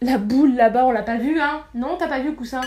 La boule là-bas, on l'a pas vue, hein. Non, t'as pas vu le coussin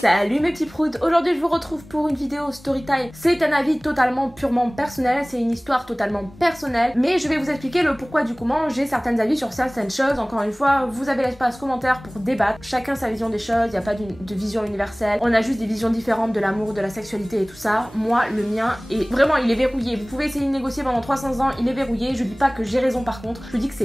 Salut mes petits proutes Aujourd'hui je vous retrouve pour une vidéo storytime. C'est un avis totalement purement personnel, c'est une histoire totalement personnelle, mais je vais vous expliquer le pourquoi du comment j'ai certaines avis sur certaines choses. Encore une fois, vous avez l'espace commentaire pour débattre, chacun sa vision des choses, il n'y a pas de vision universelle, on a juste des visions différentes de l'amour, de la sexualité et tout ça. Moi, le mien est vraiment, il est verrouillé. Vous pouvez essayer de négocier pendant 300 ans, il est verrouillé. Je dis pas que j'ai raison par contre, je dis que c'est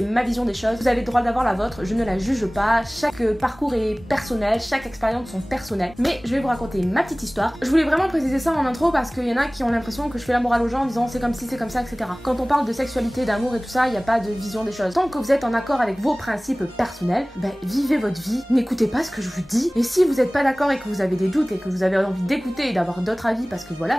ma vision des choses. Vous avez le droit d'avoir la vôtre, je ne la juge pas. Chaque parcours est personnel, chaque expérience sont personnelles mais je vais vous raconter ma petite histoire. Je voulais vraiment préciser ça en intro parce qu'il y en a qui ont l'impression que je fais la morale aux gens en disant c'est comme si, c'est comme ça, etc. Quand on parle de sexualité, d'amour et tout ça, il n'y a pas de vision des choses. Tant que vous êtes en accord avec vos principes personnels, ben vivez votre vie, n'écoutez pas ce que je vous dis. Et si vous n'êtes pas d'accord et que vous avez des doutes et que vous avez envie d'écouter et d'avoir d'autres avis parce que voilà,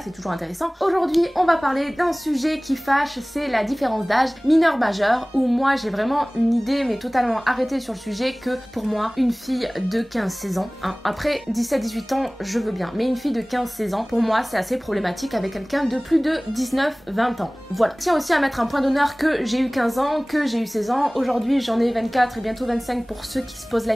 c'est toujours intéressant. Aujourd'hui, on va parler d'un sujet qui fâche, c'est la différence d'âge mineur-majeur où moi j'ai vraiment une idée mais totalement arrêtée sur le sujet que pour moi, une fille de 15-16 ans, hein, après 17-18 ans, je veux bien. Mais une fille de 15-16 ans, pour moi, c'est assez problématique avec quelqu'un de plus de 19-20 ans. Voilà. Tiens aussi à mettre un point d'honneur que j'ai eu 15 ans, que j'ai eu 16 ans. Aujourd'hui, j'en ai 24 et bientôt 25 pour ceux qui se posent la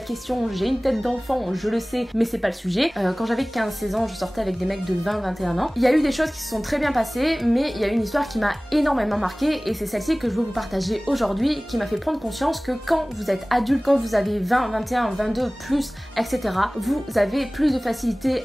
question. J'ai une tête d'enfant, je le sais, mais c'est pas le sujet. Euh, quand j'avais 15-16 ans, je sortais avec des mecs de 20-21 ans. Il y a eu des choses qui se sont très bien passées, mais il y a une histoire qui m'a énormément marqué et c'est celle-ci que je veux vous partager aujourd'hui, qui m'a fait prendre conscience que quand vous êtes adulte, quand vous avez 20, 21, 22, plus, etc., vous avez plus de facilité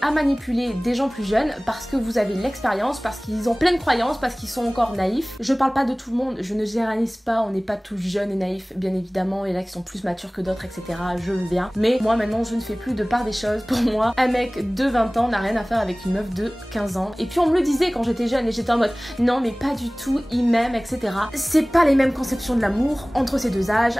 à manipuler des gens plus jeunes parce que vous avez l'expérience, parce qu'ils ont pleine croyance, parce qu'ils sont encore naïfs. Je parle pas de tout le monde, je ne généralise pas, on n'est pas tous jeunes et naïfs, bien évidemment, et là qui sont plus matures que d'autres, etc. Je veux bien. Mais moi maintenant, je ne fais plus de part des choses. Pour moi, un mec de 20 ans n'a rien à faire avec une meuf de 15 ans. Et puis on me le disait quand j'étais jeune et j'étais en mode non, mais pas du tout, il m'aime, etc. C'est pas les mêmes conceptions de l'amour entre ces deux âges.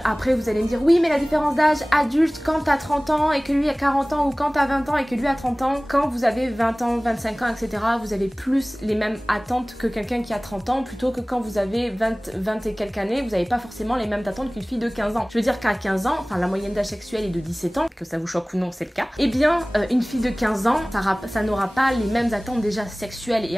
Après, vous allez me dire oui, mais la différence d'âge adulte quand t'as 30 ans et que lui a 40 ans ou quand t'as 20 ans et que lui a 30 ans, quand vous avez 20 ans, 25 ans, etc., vous avez plus les mêmes attentes que quelqu'un qui a 30 ans, plutôt que quand vous avez 20, 20 et quelques années, vous n'avez pas forcément les mêmes attentes qu'une fille de 15 ans. Je veux dire qu'à 15 ans, enfin la moyenne d'âge sexuel est de 17 ans, que ça vous choque ou non, c'est le cas, eh bien, euh, une fille de 15 ans, ça, ça n'aura pas les mêmes attentes déjà sexuelles et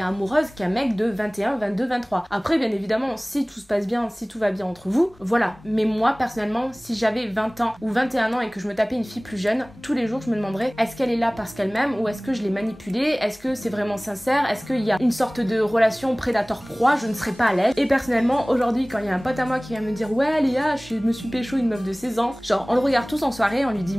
amoureuses qu'un mec de 21, 22, 23. Après, bien évidemment, si tout se passe bien, si tout va bien entre vous, voilà. Mais moi, personnellement, si j'avais 20 ans ou 21 ans et que je me tapais une fille plus jeune, tous les jours, je me demanderais est-ce qu'elle est là parce qu'elle m'aime ou est-ce que je l'ai manipulée Est-ce que c'est vraiment sincère? Est-ce qu'il y a une sorte de relation prédateur-proie Je ne serais pas à l'aise. Et personnellement, aujourd'hui, quand il y a un pote à moi qui vient me dire Ouais, Léa, je me suis pécho une meuf de 16 ans, genre on le regarde tous en soirée, on lui dit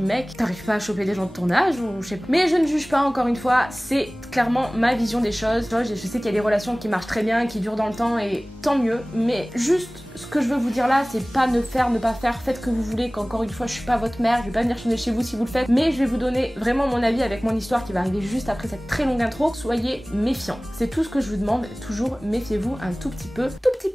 Mec, t'arrives pas à choper des gens de ton âge ou je sais pas. Mais je ne juge pas, encore une fois, c'est clairement ma vision des choses. Je sais qu'il y a des relations qui marchent très bien, qui durent dans le temps et tant mieux. Mais juste, ce que je veux vous dire là, c'est pas ne faire, ne pas faire, faites que vous voulez, qu'encore une fois, je suis pas votre mère, je vais pas venir chez vous si vous le faites, mais je vais vous donner vraiment mon avis avec mon histoire qui va arriver juste après cette très longue intro. Soyez méfiants. C'est tout ce que je vous demande. Toujours méfiez-vous un tout petit peu, tout petit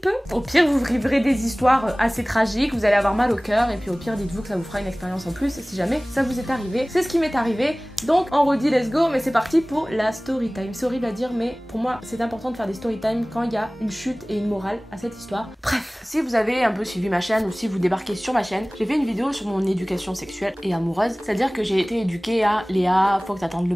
peu. Au pire, vous vivrez des histoires assez tragiques, vous allez avoir mal au cœur, et puis au pire, dites-vous que ça vous fera une expérience en plus si jamais ça vous est arrivé. C'est ce qui m'est arrivé. Donc, en redit, let's go, mais c'est parti pour la story time. C'est horrible à dire, mais pour moi, c'est important de faire des story time quand il y a une chute et une morale à cette histoire. Bref, si vous avez un peu suivi ma chaîne ou si vous débarquez sur ma chaîne, j'ai fait une vidéo sur mon éducation sexuelle et amoureuse. C'est-à-dire que j'ai été éduquée à Léa, faut que t'attendes le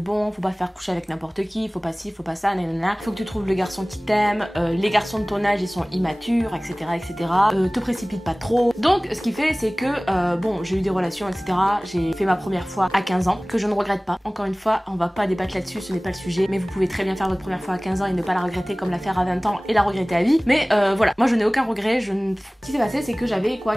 bon, faut pas faire coucher avec n'importe qui, faut pas ci, faut pas ça, nanana. Faut que tu trouves le garçon qui t'aime, euh, les garçons de ton âge ils sont immatures, etc. etc. Euh, te précipite pas trop. Donc ce qui fait c'est que, euh, bon, j'ai eu des relations, etc. J'ai fait ma première fois à 15 ans, que je ne regrette pas. Encore une fois, on va pas débattre là-dessus, ce n'est pas le sujet, mais vous pouvez très bien faire votre première fois à 15 ans et ne pas la regretter comme la faire à 20 ans et la regretter à vie. Mais voilà, moi je n'ai aucun regret, je ne... Ce qui s'est passé c'est que j'avais quoi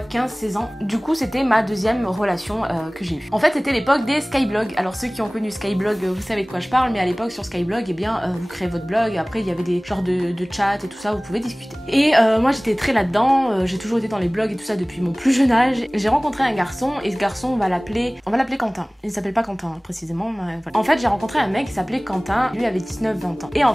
15-16 ans. Du coup c'était ma deuxième relation que j'ai eue. En fait c'était l'époque des skyblogs. Alors ceux qui ont connu Skyblog, vous savez de quoi je parle, mais à l'époque sur Skyblog, et eh bien vous créez votre blog, après il y avait des genres de, de chat et tout ça, vous pouvez discuter. Et euh, moi j'étais très là-dedans, euh, j'ai toujours été dans les blogs et tout ça depuis mon plus jeune âge. J'ai rencontré un garçon et ce garçon on va l'appeler, on va l'appeler Quentin. Il s'appelle pas Quentin précisément. En fait j'ai rencontré un mec qui s'appelait Quentin, lui avait 19-20 ans. Et en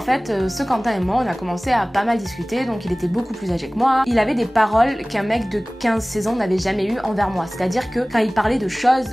fait euh, ce Quentin et moi on a commencé à pas mal discuter, donc il était beaucoup plus âgé que moi. Il avait des paroles qu'un mec de 15-16 ans n'avait jamais eu envers moi. C'est-à-dire que quand il parlait de choses,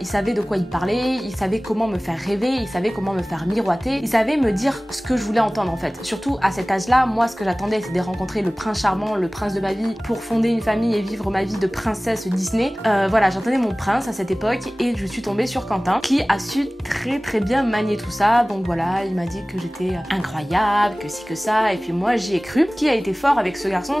il savait de quoi il parlait, il savait comment me faire rêver il savait comment me faire miroiter, il savait me dire ce que je voulais entendre en fait. Surtout à cet âge-là, moi ce que j'attendais c'était de rencontrer le prince charmant, le prince de ma vie pour fonder une famille et vivre ma vie de princesse Disney. Euh, voilà, j'attendais mon prince à cette époque et je suis tombée sur Quentin qui a su très très bien manier tout ça. Donc voilà, il m'a dit que j'étais incroyable, que si que ça et puis moi j'y ai cru. Ce qui a été fort avec ce garçon,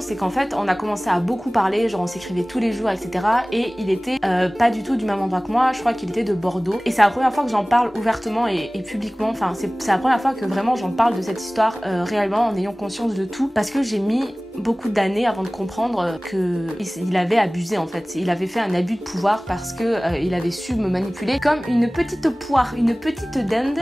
c'est qu'en fait on a commencé à beaucoup parler, genre on s'écrivait tous les jours, etc. Et il était euh, pas du tout du même endroit que moi, je crois qu'il était de Bordeaux. Et c'est la première fois que j'en parle ouvertement et, publiquement, enfin c'est la première fois que vraiment j'en parle de cette histoire euh, réellement en ayant conscience de tout. Parce que j'ai mis beaucoup d'années avant de comprendre que il avait abusé en fait. Il avait fait un abus de pouvoir parce que euh, il avait su me manipuler comme une petite poire, une petite dinde.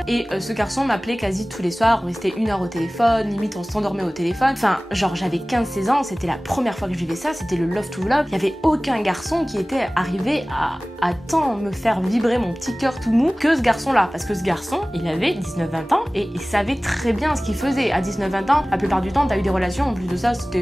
Et euh, ce garçon m'appelait quasi tous les soirs. On restait une heure au téléphone, limite on s'endormait au téléphone. Enfin, genre j'avais 15-16 ans, c'était la première fois que je vivais ça. C'était le love to love. Il y avait aucun garçon qui était arrivé à, à tant me faire vibrer mon petit cœur tout mou que ce garçon-là. Parce que ce garçon, il avait 19-20 ans et il savait très bien ce qu'il faisait. À 19-20 ans, la plupart du temps, t'as eu des relations. En plus de ça, c'était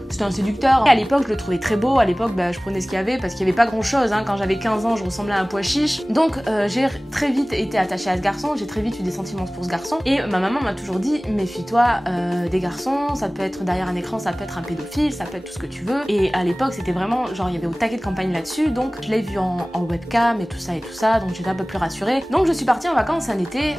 c'était un séducteur. À l'époque, je le trouvais très beau. À l'époque, bah, je prenais ce qu'il y avait parce qu'il y avait pas grand chose. Hein. Quand j'avais 15 ans, je ressemblais à un pois chiche. Donc, euh, j'ai très vite été attachée à ce garçon. J'ai très vite eu des sentiments pour ce garçon. Et ma maman m'a toujours dit méfie-toi euh, des garçons. Ça peut être derrière un écran, ça peut être un pédophile, ça peut être tout ce que tu veux. Et à l'époque, c'était vraiment genre, il y avait au taquet de campagne là-dessus. Donc, je l'ai vu en, webcam et tout ça et tout ça. Donc, j'étais un peu plus rassurée. Donc, je suis partie en vacances un été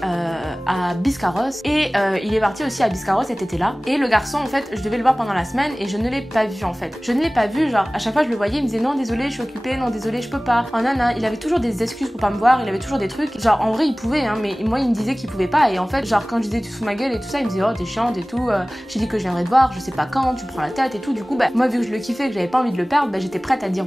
euh, à Biscarros. Et il est parti aussi à Biscarros cet été-là. Et le garçon, en fait, je devais le voir pendant la semaine et je ne l'ai pas vu en fait. Je ne l'ai pas vu, genre à chaque fois je le voyais, il me disait non désolé, je suis occupé, non désolé, je peux pas. Oh nana, il avait toujours des excuses pour pas me voir, il avait toujours des trucs. Genre en vrai il pouvait, hein, mais moi il me disait qu'il pouvait pas. Et en fait, genre quand je disais tu fous ma gueule et tout ça, il me disait oh t'es chiante et tout. Euh, j'ai dit que je viendrais te voir, je sais pas quand, tu prends la tête et tout. Du coup, bah moi vu que je le kiffais, que j'avais pas envie de le perdre, bah j'étais prête à dire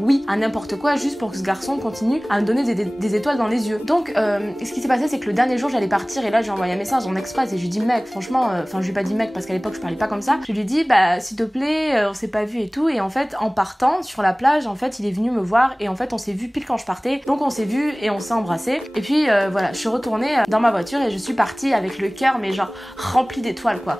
oui à n'importe quoi juste pour que ce garçon continue à me donner des, étoiles dans les yeux. Donc euh, ce qui s'est passé, c'est que le dernier jour j'allais partir et là j'ai envoyé un message en express et je lui dis mec, franchement, euh, enfin je lui ai pas dit mec parce qu'à l'époque je parlais pas comme ça. Je lui ai dit bah s'il te plaît, on pas vu et tout. Et en fait, en partant sur la plage, en fait, il est venu me voir et en fait, on s'est vu pile quand je partais. Donc, on s'est vu et on s'est embrassé. Et puis, euh, voilà, je suis retournée euh, dans ma voiture et je suis partie avec le cœur, mais genre rempli d'étoiles, quoi.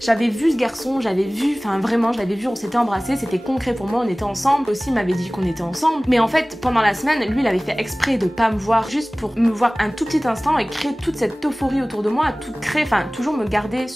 J'avais vu ce garçon, j'avais vu, enfin, vraiment, je l'avais vu, on s'était embrassé, c'était concret pour moi, on était ensemble. Aussi, il m'avait dit qu'on était ensemble. Mais en fait, pendant la semaine, lui, il avait fait exprès de pas me voir, juste pour me voir un tout petit instant et créer toute cette euphorie autour de moi, tout créer, enfin, toujours me garder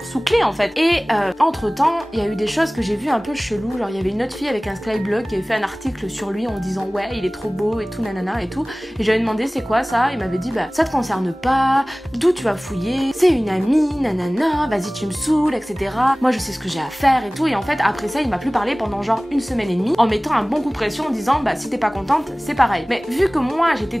clé en fait. Et euh, entre temps, il y a eu des choses que j'ai vues un peu chelou. Genre, il y avait une autre fille avec un skyblog qui avait fait un article sur lui en disant ouais, il est trop beau et tout, nanana et tout. Et j'avais demandé c'est quoi ça? Il m'avait dit bah ça te concerne pas, d'où tu vas fouiller, c'est une amie, nanana, vas-y tu me saoules, etc. Moi je sais ce que j'ai à faire et tout. Et en fait, après ça, il m'a plus parlé pendant genre une semaine et demie en mettant un bon coup de pression en disant bah si t'es pas contente, c'est pareil. Mais vu que moi j'étais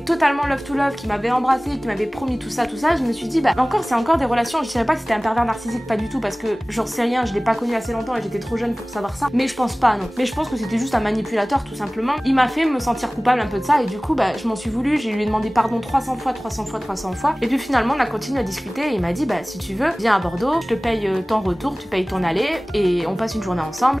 totalement love to love, qui m'avait embrassé, qui m'avait promis tout ça, tout ça, je me suis dit bah encore c'est encore des relations. Je savais pas que c'était un pervers narcissique, pas du tout parce que j'en sais rien, je l'ai pas connu assez longtemps et j'étais trop jeune pour savoir ça. Mais je pense pas, non. Mais je pense que c'était juste un manipulateur tout simplement. Il m'a fait me sentir coupable un peu de ça et du coup, bah, je m'en suis voulu. J'ai lui demandé pardon 300 fois, 300 fois, 300 fois. Et puis finalement, on a continué à discuter et il m'a dit, bah, si tu veux, viens à Bordeaux, je te paye euh, ton retour, tu payes ton aller et on passe une journée ensemble.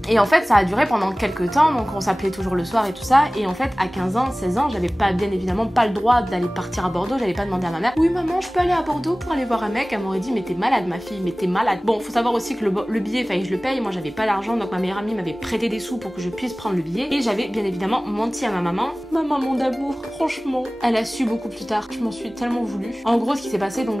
Et en fait, ça a duré pendant quelques temps, donc on s'appelait toujours le soir et tout ça. Et en fait, à 15 ans, 16 ans, j'avais pas, bien évidemment, pas le droit d'aller partir à Bordeaux. J'avais pas demandé à ma mère, oui, maman, je peux aller à Bordeaux pour aller voir un mec? Elle m'aurait dit, mais t'es malade, ma fille, mais t'es malade. Bon, faut savoir aussi que le, le billet, fallait que je le paye. Moi, j'avais pas l'argent, donc ma meilleure amie m'avait prêté des sous pour que je puisse prendre le billet. Et j'avais bien évidemment menti à ma maman. Ma maman d'amour, franchement, elle a su beaucoup plus tard. Je m'en suis tellement voulu. En gros, ce qui s'est passé, donc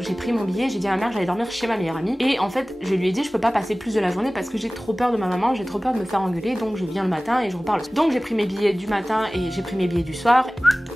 j'ai pris mon billet, j'ai dit à ma mère j'allais dormir chez ma meilleure amie. Et en fait, je lui ai dit je peux pas passer plus de la journée parce que j'ai trop peur de ma maman, j'ai trop peur de me faire engueuler, donc je viens le matin et je reparle. Donc j'ai pris mes billets du matin et j'ai pris mes billets du soir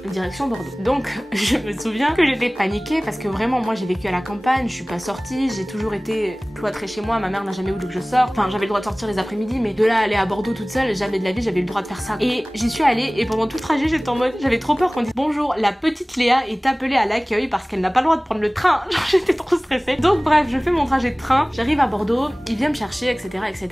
direction Bordeaux. Donc je me souviens que j'étais paniquée parce que vraiment moi j'ai vécu à la campagne, je suis pas sortie, j'ai toujours été cloîtrée chez moi, ma mère n'a jamais voulu que je sorte. Enfin j'avais le droit de sortir les après-midi mais de là aller à Bordeaux toute seule, jamais de la vie j'avais le droit de faire ça. Et j'y suis allée et pendant tout le trajet j'étais en mode j'avais trop peur qu'on dise bonjour la petite Léa est appelée à l'accueil parce qu'elle n'a pas le droit de prendre le train. Genre j'étais trop stressée. Donc bref je fais mon trajet de train, j'arrive à Bordeaux, il vient me chercher etc etc.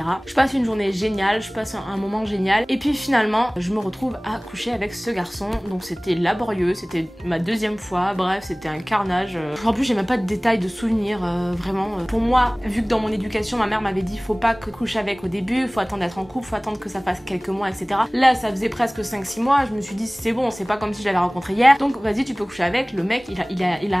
Je passe une journée géniale, je passe un moment génial et puis finalement je me retrouve à coucher avec ce garçon donc c'était laborieux, c'était ma deuxième fois, bref, c'était un carnage. En plus, j'ai même pas de détails, de souvenirs, euh, vraiment. Pour moi, vu que dans mon éducation, ma mère m'avait dit faut pas que couche avec au début, faut attendre d'être en couple, faut attendre que ça fasse quelques mois, etc. Là, ça faisait presque 5-6 mois, je me suis dit c'est bon, c'est pas comme si je l'avais rencontré hier, donc vas-y, tu peux coucher avec. Le mec, il a, il, a, il a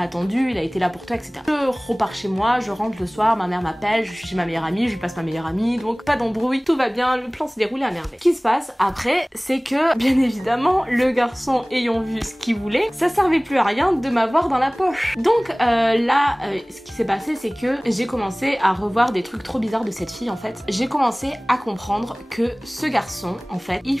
attendu, il a été là pour toi, etc. Je repars chez moi, je rentre le soir, ma mère m'appelle, je suis chez ma meilleure amie, je passe ma meilleure amie, donc pas d'embrouille, tout va bien, le plan s'est déroulé à merveille. Ce qui se passe après, c'est que, bien évidemment, le garçon ayant vu ce qu'il voulait, ça servait plus à rien de m'avoir dans la poche. Donc euh, là, euh, ce qui s'est passé, c'est que j'ai commencé à revoir des trucs trop bizarres de cette fille en fait. J'ai commencé à comprendre que ce garçon, en fait, il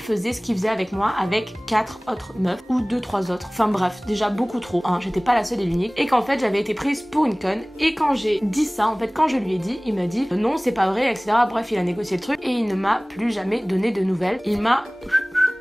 faisait ce qu'il faisait avec moi avec quatre autres meufs ou deux trois autres. Enfin bref, déjà beaucoup trop. Hein. J'étais pas la seule et l'unique. Et qu'en fait, j'avais été prise pour une conne. Et quand j'ai dit ça, en fait, quand je lui ai dit, il m'a dit non, c'est pas vrai, etc. Bref, il a négocié le truc et il ne m'a plus jamais donné de nouvelles. Il m'a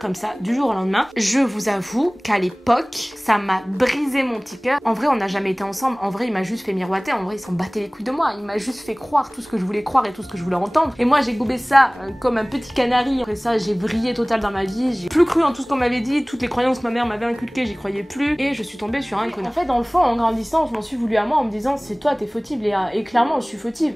comme ça du jour au lendemain. Je vous avoue qu'à l'époque, ça m'a brisé mon petit cœur. En vrai, on n'a jamais été ensemble. En vrai, il m'a juste fait miroiter. En vrai, il s'en battait les couilles de moi. Il m'a juste fait croire tout ce que je voulais croire et tout ce que je voulais entendre. Et moi, j'ai gobé ça euh, comme un petit canari. Après ça, j'ai vrillé total dans ma vie. J'ai plus cru en tout ce qu'on m'avait dit. Toutes les croyances que ma mère m'avait inculquées, j'y croyais plus. Et je suis tombée sur un connard. En fait, dans le fond, en grandissant, je m'en suis voulu à moi en me disant c'est toi, t'es fautive, Léa. Et clairement, je suis fautive.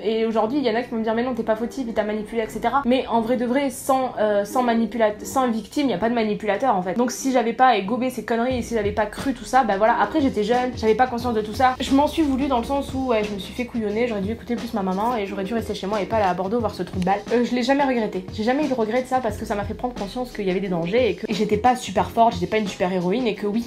Et aujourd'hui, il y en a qui vont me dire mais non, t'es pas fautive, il t'a manipulé, etc. Mais en vrai de vrai, sans, euh, sans manipulateur, sans victime, n'y a pas de manipulateur en fait. Donc si j'avais pas gobé ces conneries et si j'avais pas cru tout ça, bah voilà, après j'étais jeune, j'avais pas conscience de tout ça. Je m'en suis voulu dans le sens où ouais, je me suis fait couillonner, j'aurais dû écouter plus ma maman et j'aurais dû rester chez moi et pas aller à Bordeaux voir ce trou de balle. Euh, je l'ai jamais regretté. J'ai jamais eu de regret de ça parce que ça m'a fait prendre conscience qu'il y avait des dangers et que j'étais pas super forte, j'étais pas une super héroïne et que oui,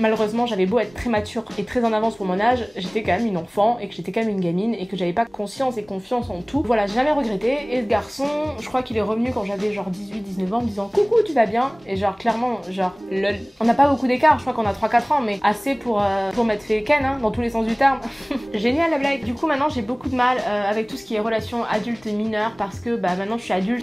malheureusement j'avais beau être très mature et très en avance pour mon âge, j'étais quand même une enfant et que j'étais quand même une gamine et que j'avais pas conscience et confiance en tout. Voilà, jamais regretté et ce garçon, je crois qu'il est revenu quand j'avais genre 18-19 ans en me disant coucou tu vas bien? Genre clairement genre lol on n'a pas beaucoup d'écart, je crois qu'on a 3-4 ans, mais assez pour, euh, pour hein, dans tous les sens du terme. Génial la blague. Du coup, maintenant, j'ai beaucoup de mal euh, avec tout ce qui est relation adulte-mineur parce que bah, maintenant je suis adulte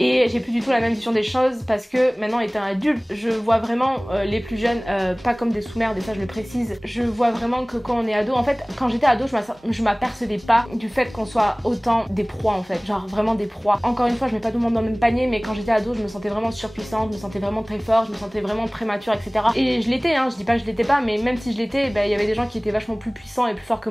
et j'ai plus du tout la même vision des choses parce que maintenant, étant adulte, je vois vraiment euh, les plus jeunes pas comme des sous-merdes et ça, je le précise. Je vois vraiment que quand on est ado, en fait, quand j'étais ado, je m'apercevais pas du fait qu'on soit autant des proies en fait, genre vraiment des proies. Encore une fois, je mets pas tout le monde dans le même panier, mais quand j'étais ado, je me sentais vraiment surpuissante, je me sentais vraiment très je me sentais vraiment prémature, etc. Et je l'étais, hein, je dis pas que je l'étais pas, mais même si je l'étais, ben, il y avait des gens qui étaient vachement plus puissants et plus forts que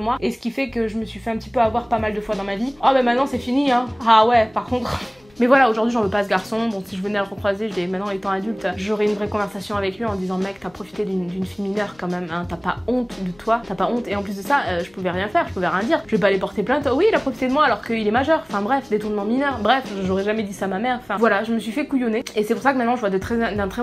moi. Et ce qui fait que je me suis fait un petit peu avoir pas mal de fois dans ma vie. Oh, ben maintenant c'est fini, hein. Ah ouais, par contre. Mais voilà, aujourd'hui j'en veux pas ce garçon. Bon, si je venais à le recroiser, je maintenant étant adulte, j'aurais une vraie conversation avec lui en disant mec, t'as profité d'une fille mineure quand même, hein. t'as pas honte de toi, t'as pas honte. Et en plus de ça, euh, je pouvais rien faire, je pouvais rien dire. Je vais pas aller porter plainte. oui, il a profité de moi alors qu'il est majeur. Enfin bref, détournement mineur. Bref, j'aurais jamais dit ça à ma mère. Enfin voilà, je me suis fait couillonner. Et c'est pour ça que maintenant je vois d'un très, très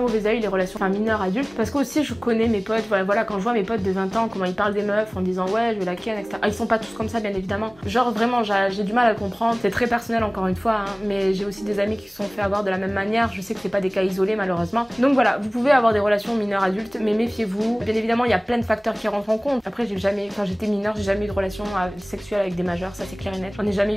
mauvais oeil les relations enfin, mineurs adultes. Parce que aussi je connais mes potes. Voilà, voilà, quand je vois mes potes de 20 ans, comment ils parlent des meufs en disant ouais, je vais la ken, etc. Ah, ils sont pas tous comme ça, bien évidemment. Genre vraiment, j'ai du mal à comprendre. C'est très personnel encore une fois, hein. mais j'ai aussi des amis qui sont fait avoir de la même manière. Je sais que c'est pas des cas isolés malheureusement. Donc voilà, vous pouvez avoir des relations mineures adultes, mais méfiez-vous. Bien évidemment, il y a plein de facteurs qui rentrent en compte. Après, j'ai jamais, quand j'étais mineure, j'ai jamais eu de relation sexuelle avec des majeurs, ça c'est clair et net. J'en ai jamais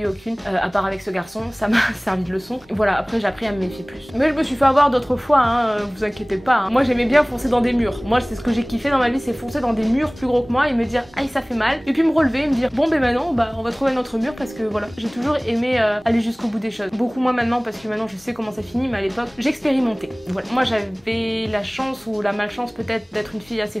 eu aucune, euh, à part avec ce garçon. Ça m'a servi de leçon. Voilà, après j'ai appris à me méfier plus. Mais je me suis fait avoir d'autres fois, hein, euh, vous inquiétez pas. Hein. Moi j'aimais bien foncer dans des murs. Moi c'est ce que j'ai kiffé dans ma vie, c'est foncer dans des murs plus gros que moi et me dire aïe ça fait mal. Et puis me relever et me dire bon ben maintenant bah on va trouver un autre mur parce que voilà, j'ai toujours aimé euh, aller jusqu'au bout des choses. Beaucoup moins maintenant parce que maintenant je sais comment ça finit, mais à l'époque j'expérimentais. Voilà. Moi j'avais la chance ou la malchance peut-être d'être une fille assez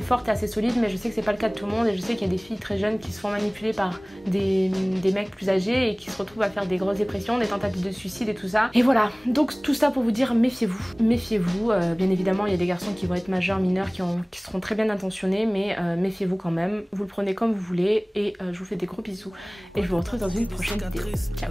forte et assez solide, mais je sais que c'est pas le cas de tout le monde et je sais qu'il y a des filles très jeunes qui se font manipuler par des, mecs plus âgés et qui se retrouvent à faire des grosses dépressions, des tentatives de suicide et tout ça. Et voilà, donc tout ça pour vous dire méfiez-vous, méfiez-vous. Euh, bien évidemment, il y a des garçons qui vont être majeurs, mineurs, qui, ont, qui seront très bien intentionnés, mais euh, méfiez-vous quand même. Vous le prenez comme vous voulez et euh, je vous fais des gros bisous et je vous retrouve dans une prochaine vidéo. Ciao.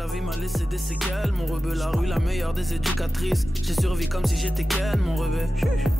Rue, la meilleure des éducatrices. J'ai survécu comme si j'étais Ken, mon rebeu.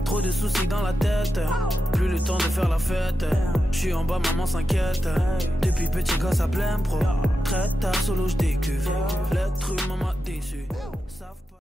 Trop de soucis dans la tête, plus le temps de faire la fête. Je suis en bas, maman s'inquiète. Depuis petit gosse à plein pro. Très tard, solo, je. L'être humain m'a déçu.